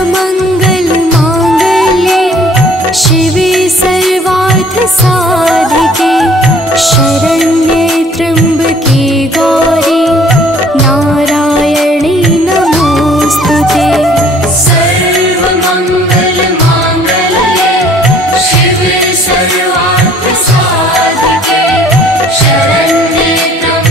सर्वमङ्गलमाङ्गल्ये शिवे सर्वार्थसाधिके शरण्ये त्र्यम्बके गौरी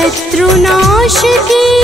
शत्रुनाश की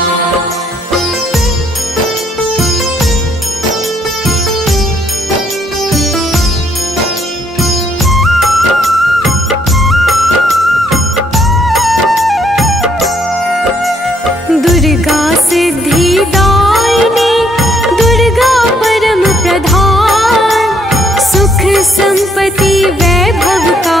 सम्पति वैभव का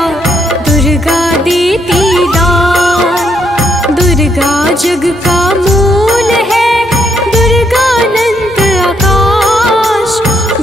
दुर्गा देती दान। दुर्गा जग का मूल है दुर्गा अनंत आकाश।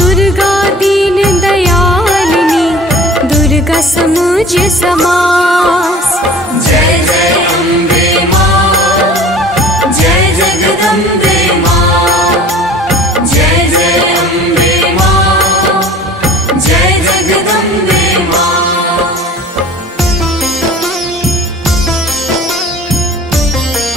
दुर्गा दीन दयालिनी दुर्गा समूच समा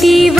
युवती